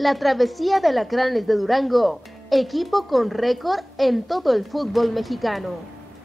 La travesía de Alacranes de Durango, equipo con récord en todo el fútbol mexicano.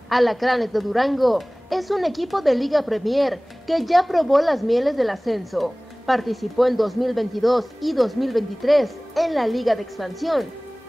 Alacranes de Durango es un equipo de Liga Premier que ya probó las mieles del ascenso. Participó en 2022 y 2023 en la Liga de Expansión,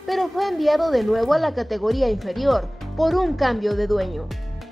pero fue enviado de nuevo a la categoría inferior por un cambio de dueño,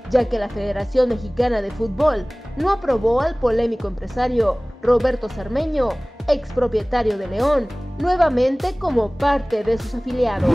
ya que la Federación Mexicana de Fútbol no aprobó al polémico empresario Roberto Cermeño, expropietario de León, nuevamente como parte de sus afiliados.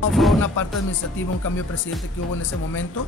Fue una parte administrativa, un cambio de presidente que hubo en ese momento,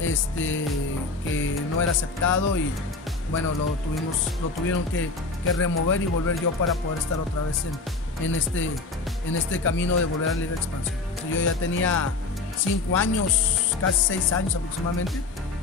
este, que no era aceptado y bueno, lo, tuvimos, lo tuvieron que, remover y volver yo para poder estar otra vez en, este, en este camino de volver a la Liga Expansión. Yo ya tenía cinco años, casi seis años aproximadamente.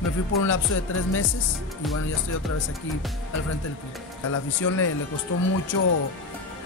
Me fui por un lapso de tres meses y bueno, ya estoy otra vez aquí al frente del club. A la afición le, le costó mucho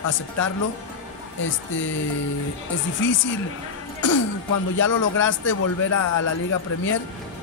aceptarlo. Este, es difícil cuando ya lo lograste volver a, la Liga Premier,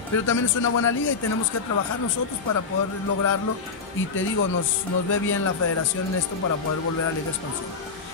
pero también es una buena liga y tenemos que trabajar nosotros para poder lograrlo. Y te digo, nos, nos ve bien la federación en esto para poder volver a la Liga Expansión.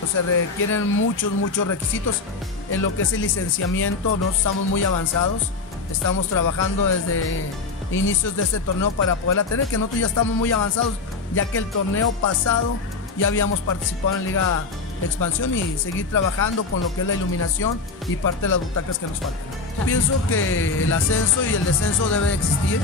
se requieren muchos, muchos requisitos en lo que es el licenciamiento, no estamos muy avanzados. Estamos trabajando desde inicios de este torneo para poderla tener, que nosotros ya estamos muy avanzados, ya que el torneo pasado ya habíamos participado en Liga de Expansión y seguir trabajando con lo que es la iluminación y parte de las butacas que nos faltan. Pienso que el ascenso y el descenso debe existir.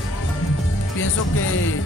Pienso que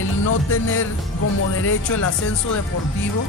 el no tener como derecho el ascenso deportivo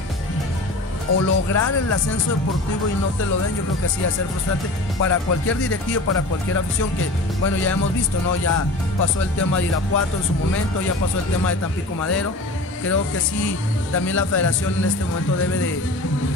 o lograr el ascenso deportivo y no te lo den, yo creo que sí va a ser frustrante para cualquier directivo, para cualquier afición que, bueno, ya hemos visto, ¿no? Ya pasó el tema de Irapuato en su momento, ya pasó el tema de Tampico Madero. Creo que sí, también la federación en este momento debe de,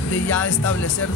de ya establecer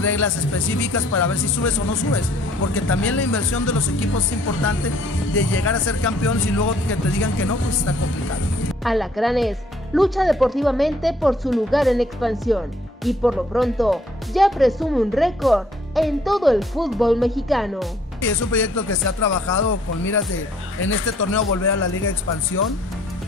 reglas específicas para ver si subes o no subes, porque también la inversión de los equipos es importante de llegar a ser campeones y luego que te digan que no, pues está complicado. Alacranes lucha deportivamente por su lugar en expansión y por lo pronto ya presume un récord en todo el fútbol mexicano. Es un proyecto que se ha trabajado con miras de en este torneo volver a la Liga de Expansión.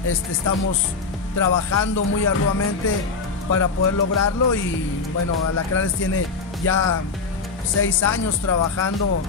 Este, estamos trabajando muy arduamente para poder lograrlo y bueno, Alacranes tiene ya seis años trabajando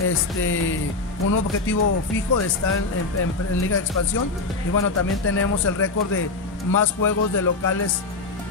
este, un objetivo fijo de estar en, Liga de Expansión y bueno, también tenemos el récord de más juegos de locales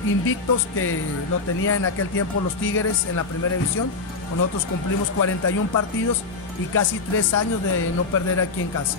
invictos que lo tenía en aquel tiempo los Tigres en la primera división. Nosotros cumplimos 41 partidos y casi tres años de no perder aquí en casa.